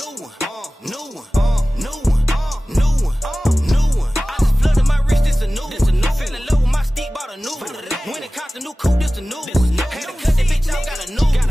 new one, uh, new one, uh, new one, uh, new one, uh, new one. I just flooded my wrist, this a new one. This a new Fell in love with my stick, bought a new one. When it cost a new coupe, this a new one. Had to cut that bitch out, got a new, got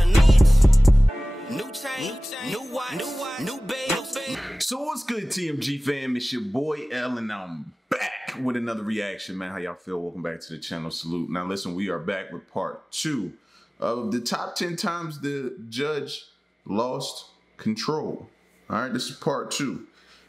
new. New chain, new watch, new bag. So what's good, TMG fam? It's your boy L, and I'm back with another reaction, man. How y'all feel? Welcome back to the channel. Salute. Now listen, we are back with part two of the top 10 times the judge lost control. All right, this is part two.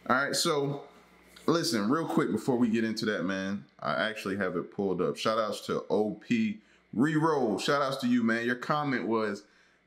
All right, so listen, real quick before we get into that, man, I actually have it pulled up. Shout outs to OP Reroll. Shout outs to you, man. Your comment was,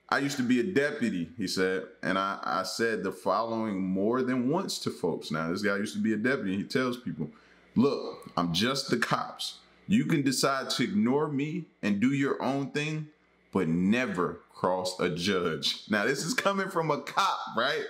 I used to be a deputy, he said, and I, I said the following more than once to folks. Now, this guy used to be a deputy. And he tells people, look, I'm just the cops. You can decide to ignore me and do your own thing, but never cross a judge. Now, this is coming from a cop, right?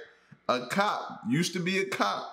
A cop used to be a cop.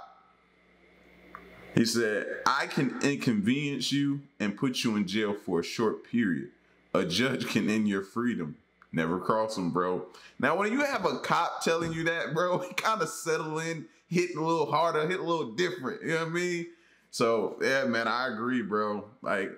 He said, I can inconvenience you and put you in jail for a short period. A judge can end your freedom. Never cross him, bro. Now, when you have a cop telling you that, bro, he kind of settle in, hit a little harder, hit a little different. You know what I mean? So, yeah, man, I agree, bro. Like,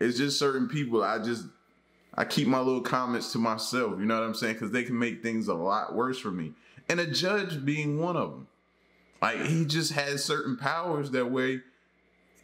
it's just certain people I just I keep my little comments to myself, you know what I'm saying? Because they can make things a lot worse for me. And a judge being one of them. Like he just has certain powers that way.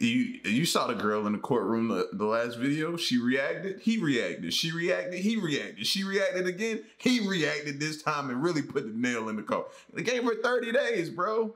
You you saw the girl in the courtroom the, the last video. She reacted. He reacted. She reacted. He reacted. She reacted again. He reacted this time and really put the nail in the coffin. They gave her 30 days, bro.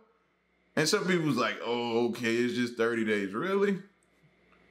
And some people was like, "Oh, okay, it's just 30 days." Really?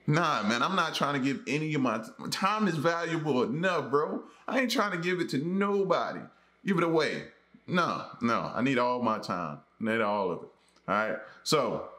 Nah, man, I'm not trying to give any of my, my time is valuable enough, bro. I ain't trying to give it to nobody. Give it away. No, no, I need all my time. I need all of it. All right. So,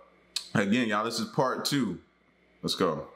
again, y'all, this is part two. Let's go.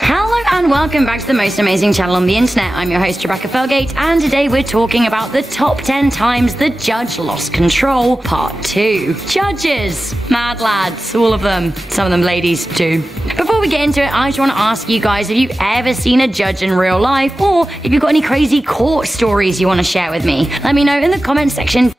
Hello and welcome back to the most amazing channel on the internet. I'm your host Rebecca Felgate and today we're talking about the top 10 times the judge lost control, part 2. Judges, mad lads, all of them. Some of them ladies too. Before we get into it, I just want to ask you guys have you ever seen a judge in real life or if you've got any crazy court stories you want to share with me? Let me know in the comment section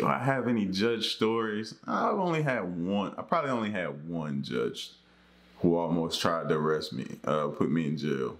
do I have any judge stories? I've only had one. I probably only had one judge who almost tried to arrest me, uh, put me in jail.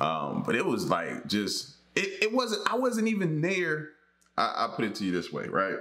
Um, but it was like just it, it wasn't I wasn't even there. I, I put it to you this way, right?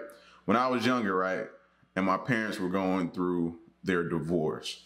When I was younger, right, and my parents were going through their divorce.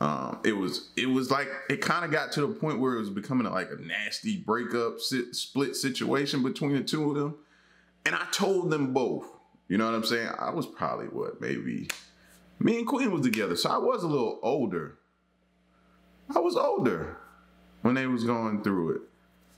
Um, it was it was like it kind of got to the point where it was becoming like a nasty breakup sit, split situation between the two of them, and I told them both. You know what I'm saying? I was probably what maybe me and Queen was together, so I was a little older. I was older when they was going through it.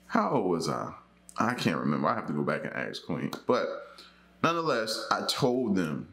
How old was I? I can't remember. I have to go back and ask Queen. But nonetheless, I told them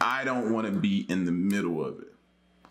I don't want to be in the middle of it.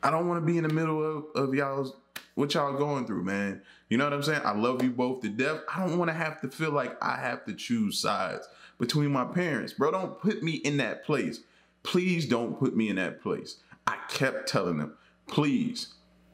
I don't want to be in the middle of, of y'all's what y'all going through, man. You know what I'm saying? I love you both to death. I don't want to have to feel like I have to choose sides between my parents. Bro, don't put me in that place. Please don't put me in that place. I kept telling them, please.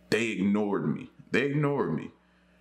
They ignored me. They ignored me.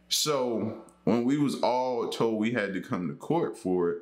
So when we was all told we had to come to court for it,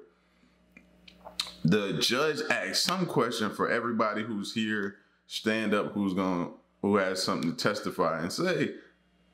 the judge asked some question for everybody who's here, stand up, who's going who has something to testify and say,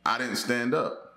I didn't stand up.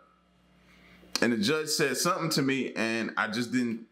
And the judge said something to me and I just didn't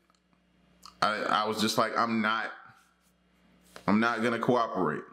I, I was just like, I'm not I'm not gonna cooperate.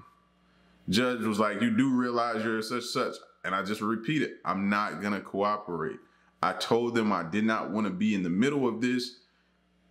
Judge was like, you do realize you're such such. And I just repeat it, I'm not gonna cooperate. I told them I did not want to be in the middle of this.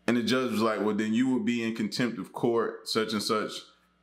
And the judge was like, well, then you will be in contempt of court, such and such,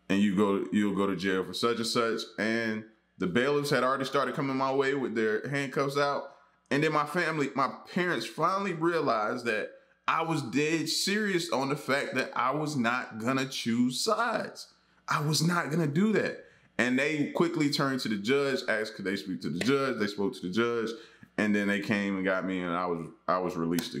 and you go you'll go to jail for such and such. And the bailiffs had already started coming my way with their handcuffs out. And then my family, my parents finally realized that I was dead serious on the fact that I was not gonna choose sides. I was not gonna do that. And they quickly turned to the judge, asked could they speak to the judge. They spoke to the judge, and then they came and got me, and I was I was released to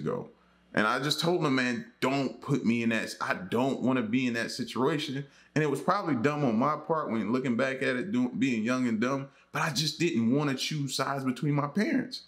go. And I just told him, man, don't put me in that. I don't want to be in that situation. And it was probably dumb on my part when looking back at it, doing, being young and dumb. But I just didn't want to choose sides between my parents.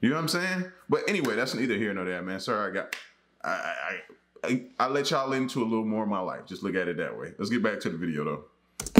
You know what I'm saying? But anyway, that's neither here nor there, man. Sorry, I got I, I I, I let y'all into a little more of my life. Just look at it that way. Let's get back to the video though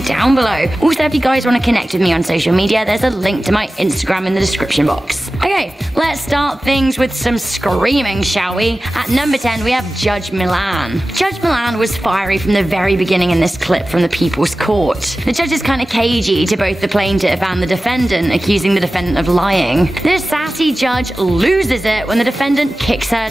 down below. Also, if you guys want to connect with me on social media, there's a link to my Instagram in the description box. Okay, let's start things with some screaming, shall we? At number 10, we have Judge Milian. Judge Milian was fiery from the very beginning in this clip from the People's Court. The judge is kind of cagey to both the plaintiff and the defendant, accusing the defendant of lying. This sassy judge loses it when the defendant kicks her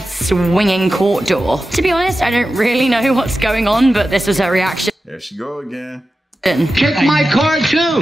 swinging court door. To be honest, I don't really know what's going on, but this was her reaction. There she go again. Kick my car too.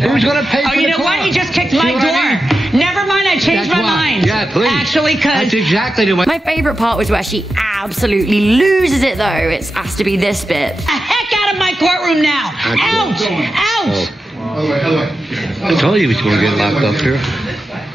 Who's gonna pay oh, for you know car? what? He just kicked my See I door. mean? Never mind, I changed That's my why. mind. Yeah, please. Actually, That's exactly the way. My favorite part was where she absolutely loses it though. It's has to be this bit. the heck out of my courtroom now. Out! Out! Oh. I told you he was gonna get locked up here.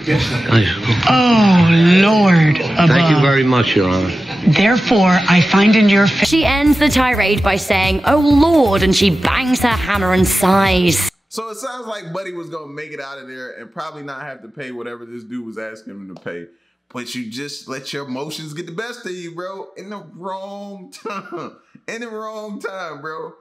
Oh, Lord above. Thank you very much, Your Honor. Therefore, I find in your face. She ends the tirade by saying, Oh Lord, and she bangs her hammer and sighs. So it sounds like Buddy was gonna make it out of there and probably not have to pay whatever this dude was asking him to pay. But you just let your emotions get the best of you, bro. In the wrong time. In the wrong time, bro.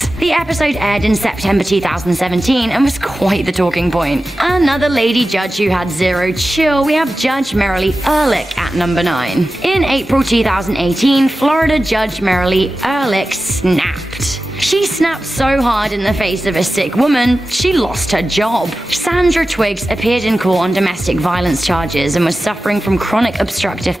The episode aired in September 2017 and was quite the talking point. Another lady judge who had zero chill, we have Judge Merrilee Ehrlich at number 9. In April 2018, Florida Judge Merrilee Ehrlich snapped. She snapped so hard in the face of a sick woman, she lost her job. Sandra Twiggs appeared in court on domestic violence charges and was suffering from chronic obstructive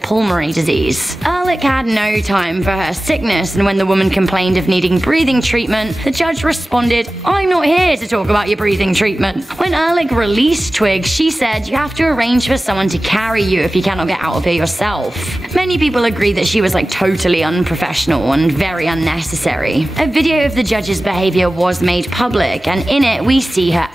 pulmonary disease. Ehrlich had no time for her sickness, and when the woman complained of needing breathing treatment, the judge responded, I'm not here to talk about your breathing treatment. When Ehrlich released Twiggs, she said, You have to arrange for someone to carry you if you cannot get out of here yourself. Many people agree that she was like totally unprofessional and very unnecessary. A video of the judge's behavior was made public, and in it we see her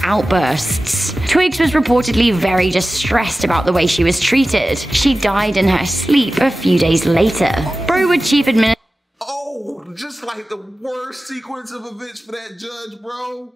outbursts. Twiggs was reportedly very distressed about the way she was treated. She died in her sleep a few days later. Broward Chief Administrator Oh, just like the worst sequence of events for that judge, bro.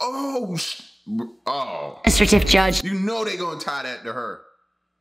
Oh, sh- oh. Administrative Judge You know they're gonna tie that to her.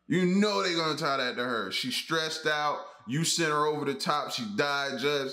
You know they're gonna tie that to her. She's stressed out. You sent her over the top. She died, judge.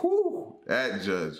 Whew, that judge.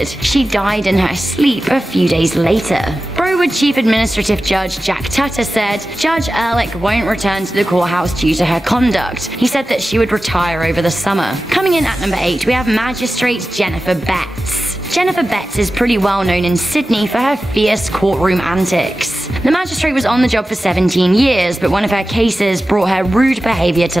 she died in her sleep a few days later. Broward Chief Administrative Judge Jack Tuter said Judge Ehrlich won't return to the courthouse due to her conduct. He said that she would retire over the summer. Coming in at number 8, we have Magistrate Jennifer Betts. Jennifer Betts is pretty well known in Sydney for her fierce courtroom antics. The magistrate was on the job for 17 years, but one of her cases brought her rude behavior to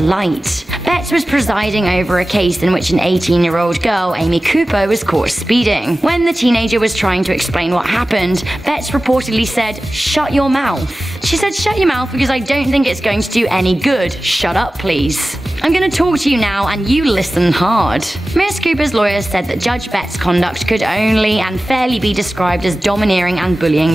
light. Betts was presiding over a case in which an 18 year old girl, Amy Cooper, was caught speeding. When the teenager was trying to explain what happened, Betts reportedly said, Shut your mouth. She said, Shut your mouth because I don't think it's going to do any good. Shut up, please. I'm going to talk to you now and you listen hard. Miss Cooper's lawyer said that Judge Betts' conduct could only and fairly be described as domineering and bullying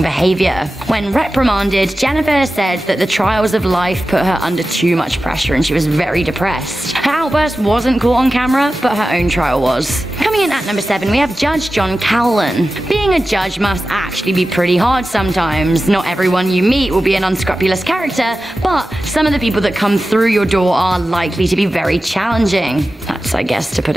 behavior. When reprimanded, Jennifer said that the trials of life put her under too much pressure and she was very depressed. Her outburst wasn't caught on camera, but her own trial was. Coming in at number 7, we have Judge John Cowlen. Being a judge must actually be pretty hard sometimes. Not everyone you meet will be an unscrupulous character, but some of the people that come through your door are likely to be very challenging. That's, I guess, to put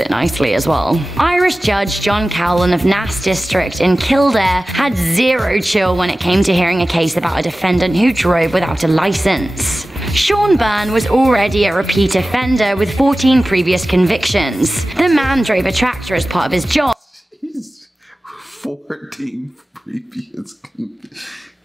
it nicely as well. Irish Judge John Cowlen of Naas District in Kildare had zero chill when it came to hearing a case about a defendant who drove without a license. Sean Byrne was already a repeat offender with 14 previous convictions. The man drove a tractor as part of his job. He's 14 previous.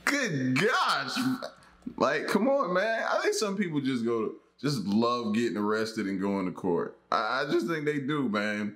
Good gosh. Like, come on, man. I think some people just go to, just love getting arrested and going to court. I, I just think they do, man.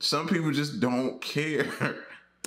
Some people just don't care.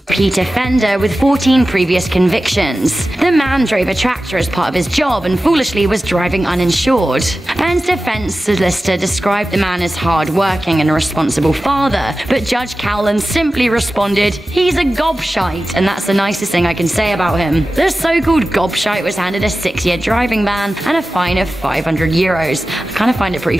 Repeat Fender with 14 previous convictions. The man drove a tractor as part of his job and foolishly was driving uninsured. Byrne's defense solicitor described the man as hard-working and a responsible father, but Judge Cowlen simply responded, he's a gobshite, and that's the nicest thing I can say about him. The so-called gobshite was handed a six-year driving ban and a fine of 500 euros. I kind of find it pretty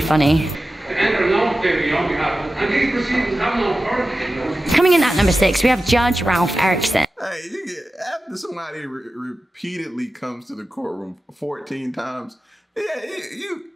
funny. Coming in at number six, we have Judge Ralph Erickson. hey, you get, after somebody re- repeatedly comes to the courtroom 14 times, yeah, you,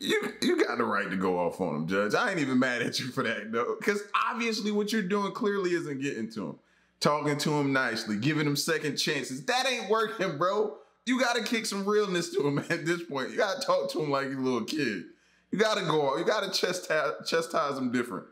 you you got the right to go off on him, Judge. I ain't even mad at you for that though, because obviously what you're doing clearly isn't getting to him. Talking to him nicely, giving him second chances. That ain't working, bro. You got to kick some realness to him at this point. You got to talk to him like a little kid. You got to go. You got to chastise, chastise him different.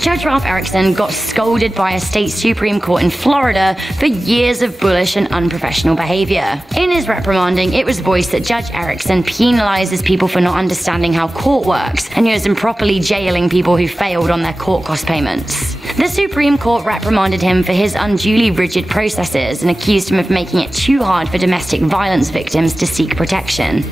Judge Ralph Erickson got scolded by a state Supreme Court in Florida for years of bullish and unprofessional behavior. In his reprimanding, it was voiced that Judge Erickson penalizes people for not understanding how court works, and he was improperly jailing people who failed on their court cost payments. The Supreme Court reprimanded him for his unduly rigid processes and accused him of making it too hard for domestic violence victims to seek protection.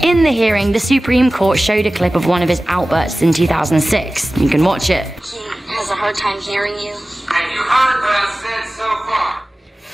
In the hearing, the Supreme Court showed a clip of one of his outbursts in 2006. You can watch it has a hard time hearing you. Have you heard what I've said so far?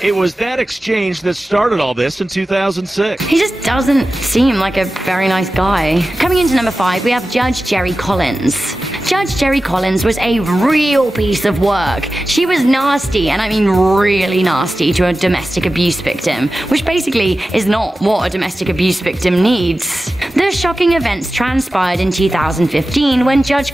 It was that exchange that started all this in 2006. He just doesn't seem like a very nice guy. Coming into number five, we have Judge Jerri Collins. Judge Jerri Collins was a real piece of work. She was nasty, and I mean really nasty, to a domestic abuse victim, which basically is not what a domestic abuse victim needs. The shocking events transpired in 2015 when Judge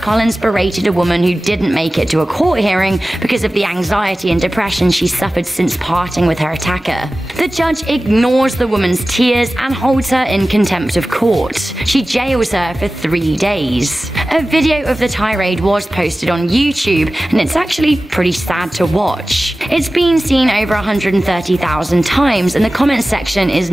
Collins berated a woman who didn't make it to a court hearing because of the anxiety and depression she suffered since parting with her attacker. The judge ignores the woman's tears and holds her in contempt of court. She jails her for three days. A video of the tirade was posted on YouTube, and it's actually pretty sad to watch. It's been seen over 130,000 times, and the comment section is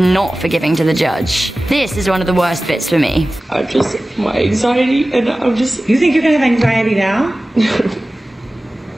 not forgiving to the judge. This is one of the worst bits for me. I just, my anxiety, and I'm just. You think you're gonna have anxiety now?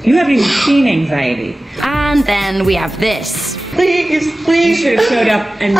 you haven't even seen anxiety. And then we have this. Please, please. You should have showed up and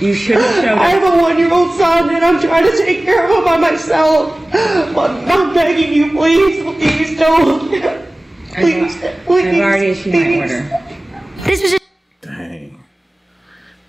you should have showed I have a one year old son and I'm trying to take care of him by myself. I'm, I'm begging you, please, please don't. Please, please. I've already issued my please. order. This was just Dang.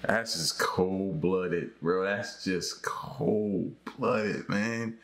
That's just cold blooded, bro. That's just cold blooded, man.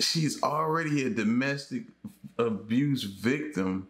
She's already a domestic abuse victim.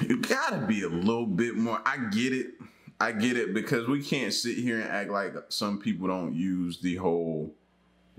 You gotta be a little bit more. I get it. I get it because we can't sit here and act like some people don't use the whole,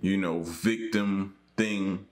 you know, victim thing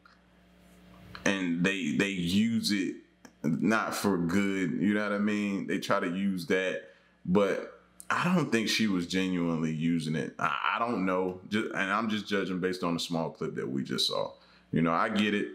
and they they use it not for good. You know what I mean? They try to use that, but I don't think she was genuinely using it. I, I don't know, just, and I'm just judging based on the small clip that we just saw. You know, I get it.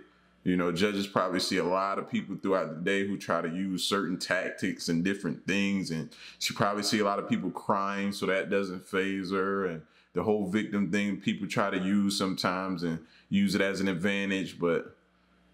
You know, judges probably see a lot of people throughout the day who try to use certain tactics and different things, and she probably see a lot of people crying, so that doesn't phase her. And the whole victim thing, people try to use sometimes and use it as an advantage, but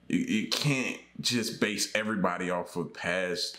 you, you can't just base everybody off of past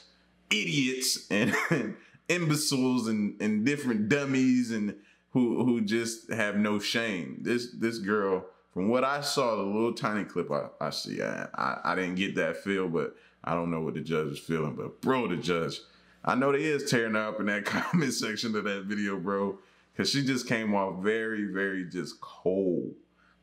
idiots and, imbeciles and, and different dummies and who who just have no shame. This this girl, from what I saw, the little tiny clip I, I see, I, I I didn't get that feel, but I don't know what the judge was feeling. But bro, the judge, I know they is tearing up in that comment section of that video, bro, because she just came off very very just cold,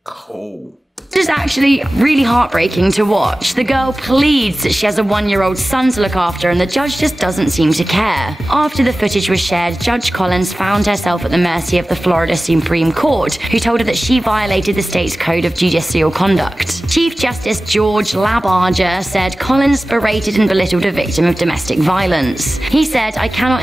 cold. This is actually really heartbreaking to watch. The girl pleads that she has a one year old son to look after, and the judge just doesn't seem to care. After the footage was shared, Judge Collins found herself at the mercy of the Florida Supreme Court, who told her that she violated the state's code of judicial conduct. Chief Justice George Labarga said Collins berated and belittled a victim of domestic violence. He said, I cannot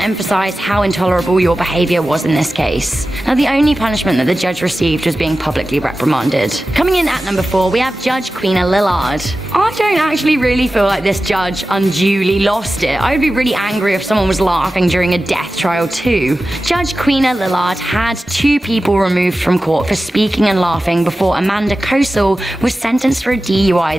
emphasize how intolerable your behavior was in this case. Now, the only punishment that the judge received was being publicly reprimanded. Coming in at number four, we have Judge Queena Lillard. I don't actually really feel like this judge unduly lost it. I would be really angry if someone was laughing during a death trial too. Judge Queena Lillard had two people removed from court for speaking and laughing before Amanda Kosel was sentenced for a DUI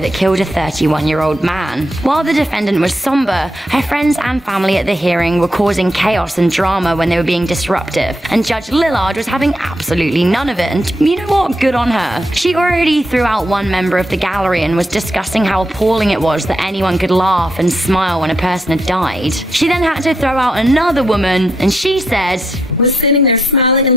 that killed a 31 year old man. While the defendant was somber, her friends and family at the hearing were causing chaos and drama when they were being disruptive, and Judge Lillard was having absolutely none of it. And you know what? Good on her. She already threw out one member of the gallery and was discussing how appalling it was that anyone could laugh and smile when a person had died. She then had to throw out another woman, and she said, was sitting there smiling and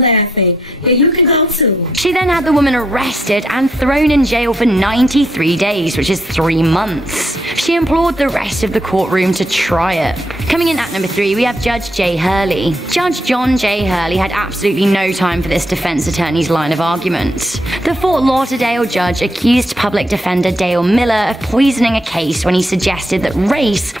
laughing. Yeah, you can go too. She then had the woman arrested and thrown in jail for 93 days, which is three months. She implored the rest of the courtroom to try it. Coming in at number three, we have Judge Jay Hurley. Judge John J. Hurley had absolutely no time for this defense attorney's line of argument. The Fort Lauderdale judge accused public defender Dale Miller of poisoning a case when he suggested that race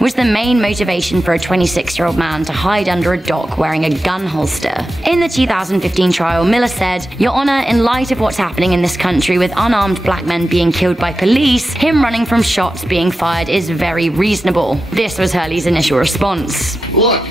was the main motivation for a 26 year old man to hide under a dock wearing a gun holster. In the 2015 trial, Miller said, Your Honor, in light of what's happening in this country with unarmed black men being killed by police, him running from shots being fired is very reasonable. This was Hurley's initial response. Look,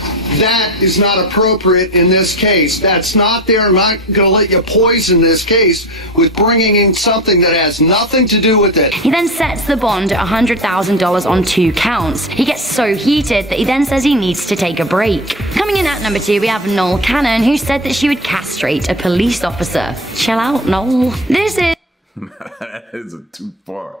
that is not appropriate in this case. That's not there. I'm not going to let you poison this case with bringing in something that has nothing to do with it. He then sets the bond at $100,000 on two counts. He gets so heated that he then says he needs to take a break. Coming in at number two, we have Noel Cannon, who said that she would castrate a police officer. Chill out, Noel. This is. that is a too far.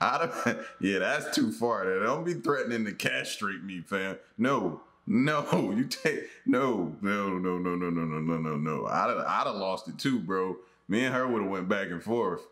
I don't, yeah, that's too far. Don't be threatening to castrate me, fam. No, no, you take no, no, no, no, no, no, no, no, no, no. I'd I'd have lost it too, bro. Me and her would have went back and forth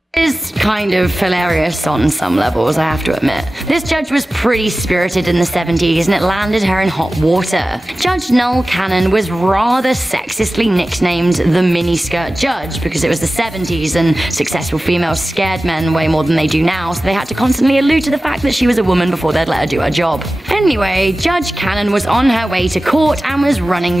is kind of hilarious on some levels, I have to admit. This judge was pretty spirited in the 70s and it landed her in hot water. Judge Noel Cannon was rather sexistly nicknamed the miniskirt judge because it was the 70s and successful females scared men way more than they do now, so they had to constantly allude to the fact that she was a woman before they'd let her do her job. Anyway, Judge Cannon was on her way to court and was running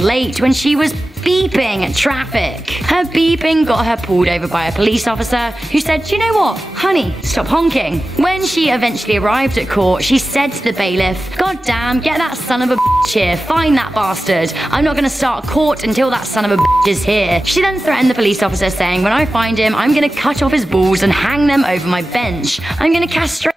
late when she was beeping at traffic. Her beeping got her pulled over by a police officer who said, You know what, honey, stop honking. When she eventually arrived at court, she said to the bailiff, God damn, get that son of a bitch here, find that bastard. I'm not gonna start court until that son of a bitch is here. She then threatened the police officer, saying, When I find him, I'm gonna cut off his balls and hang them over my bench. I'm gonna castrate.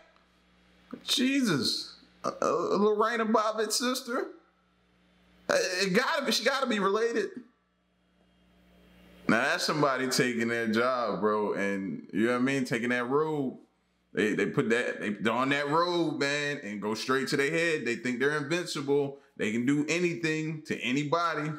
Jesus. Uh, uh, Lorena Bobbitt's sister? Uh, it gotta be, she gotta be related. Now that's somebody taking their job, bro, and you know what I mean, taking that road. They they put that they on that road, man, and go straight to their head. They think they're invincible. They can do anything to anybody.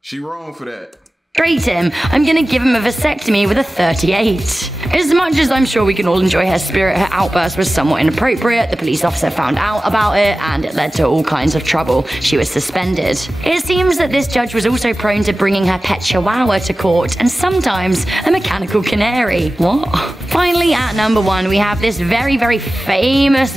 She wrong for that straight him, I'm gonna give him a vasectomy with a 38. As much as I'm sure we can all enjoy her spirit, her outburst was somewhat inappropriate. The police officer found out about it and it led to all kinds of trouble. She was suspended. It seems that this judge was also prone to bringing her pet chihuahua to court and sometimes a mechanical canary. What? Finally, at number one, we have this very, very famous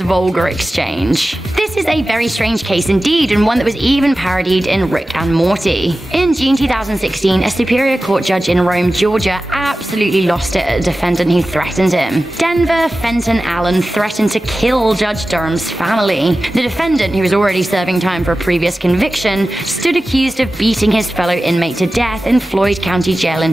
vulgar exchange. This is a very strange case indeed, and one that was even parodied in Rick and Morty. In June 2016, a Superior Court judge in Rome, Georgia, absolutely lost it at a defendant who threatened him. Denver Fenton Allen threatened to kill Judge Durham's family. The defendant, who was already serving time for a previous conviction, stood accused of beating his fellow inmate to death in Floyd County Jail in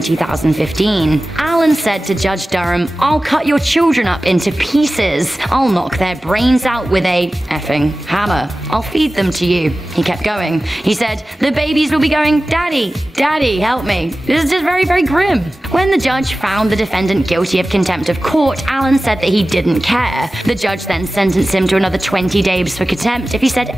2015. Allen said to Judge Durham, I'll cut your children up into pieces. I'll knock their brains out with a effing hammer. I'll feed them to you. He kept going. He said, The babies will be going, Daddy, Daddy, help me. This is just very, very grim. When the judge found the defendant guilty of contempt of court, Allen said that he didn't care. The judge then sentenced him to another 20 days for contempt if he said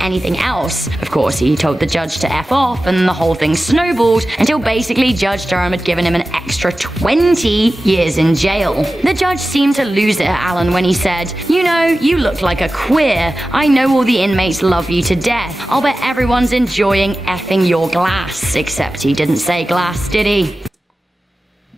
anything else. Of course, he told the judge to F off, and the whole thing snowballed until basically Judge Durham had given him an extra 20 years in jail. The judge seemed to lose it at Allen when he said, You know, you look like a queer. I know all the inmates love you to death. I'll bet everyone's enjoying effing your glass. Except he didn't say glass, did he?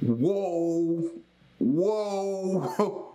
Whoa, whoa,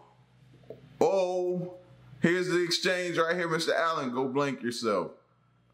oh. Here's the exchange right here, Mr. Allen. Go blank yourself.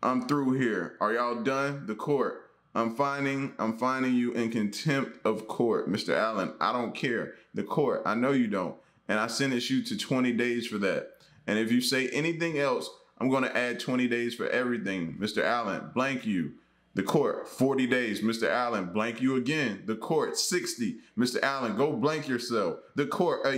I'm through here. Are y'all done? The court. I'm finding I'm finding you in contempt of court, Mr. Allen. I don't care. The court. I know you don't. And I sentence you to 20 days for that. And if you say anything else, I'm going to add 20 days for everything. Mr. Allen, blank you. The court, 40 days. Mr. Allen, blank you again. The court, 60. Mr. Allen, go blank yourself. The court, a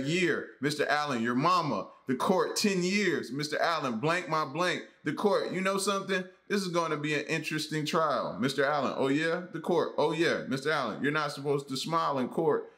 year. Mr. Allen, your mama. The court, 10 years. Mr. Allen, blank my blank. The court, you know something? This is going to be an interesting trial. Mr. Allen, oh yeah? The court, oh yeah. Mr. Allen, you're not supposed to smile in court.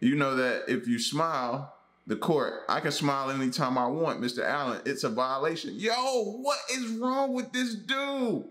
You know that if you smile, the court, I can smile anytime I want. Mr. Allen, it's a violation. Yo, what is wrong with this dude?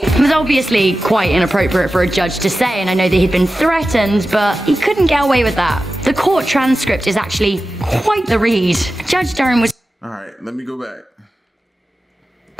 It was obviously quite inappropriate for a judge to say, and I know that he'd been threatened, but he couldn't get away with that. The court transcript is actually quite the read. Judge Durham was. All right, let me go back.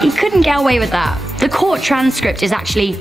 He couldn't get away with that. The court transcript is actually.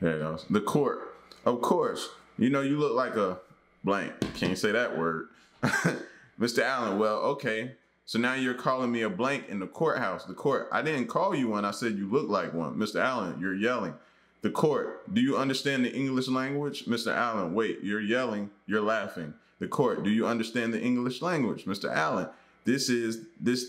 There it goes. The court. Of course. You know, you look like a blank. Can't say that word. Mr. Allen, well, okay. So now you're calling me a blank in the courthouse. The court. I didn't call you one. I said you look like one. Mr. Allen, you're yelling. The court. Do you understand the English language? Mr. Allen, wait, you're yelling. You're laughing. The court. Do you understand the English language? Mr. Allen, this is this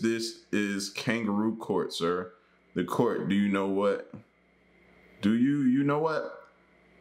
this is kangaroo court, sir. The court. Do you know what? Do you you know what?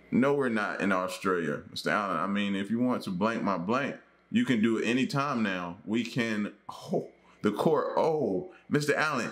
No, we're not in Australia, Mr. Allen. I mean, if you want to blank my blank, you can do it anytime now. We can oh the court, oh, Mr. Allen,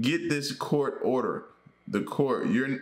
get this court order. The court, you're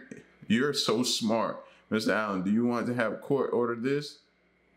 you're so smart. Mr. Allen, do you want to have court order this?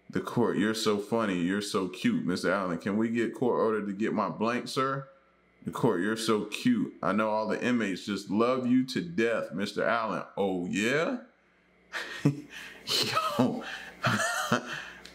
The court, you're so funny. You're so cute, Mr. Allen. Can we get court order to get my blank, sir? Court, you're so cute. I know all the inmates just love you to death, Mr. Allen. Oh, yeah? Yo.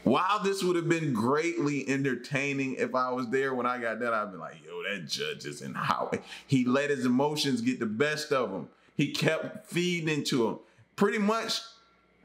While this would have been greatly entertaining if I was there when I got done, I'd be like, yo, that judge is in how he let his emotions get the best of him. He kept feeding into him. Pretty much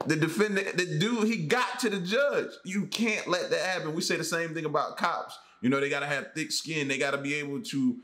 the defendant, the dude, he got to the judge. You can't let that happen. We say the same thing about cops. You know, they gotta have thick skin. They gotta be able to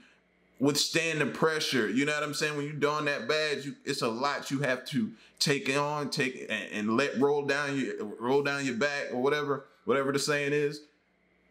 withstand the pressure. You know what I'm saying? When you don that badge, you, it's a lot you have to take on, take and, and, let roll down your roll down your back or whatever, whatever the saying is.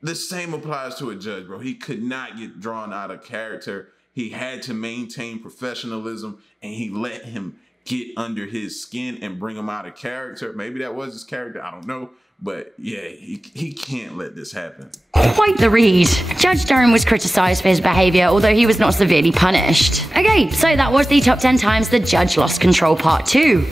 The same applies to a judge, bro. He could not get drawn out of character. He had to maintain professionalism, and he let him get under his skin and bring him out of character. Maybe that was his character. I don't know. But yeah, he, he can't let this happen. Quite the read. Judge Durham was criticised for his behaviour, although he was not severely punished. Okay, so that was the top 10 times the judge lost control part 2.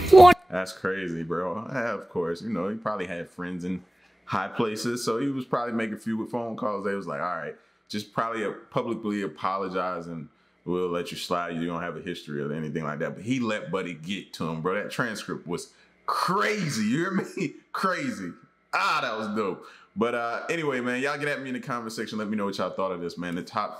What? That's crazy, bro. Yeah, of course. You know, he probably had friends in high places, so he was probably making a few phone calls. They was like, all right, just probably publicly apologize and we'll let you slide. You don't have a history or anything like that. But he let Buddy get to him, bro. That transcript was crazy. You hear me? crazy. Ah, that was dope. But uh, anyway, man, y'all get at me in the comment section. Let me know what y'all thought of this, man. The top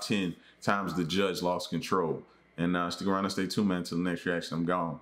10 times the judge lost control. And uh, stick around and stay tuned, man, until the next reaction. I'm gone.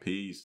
Peace.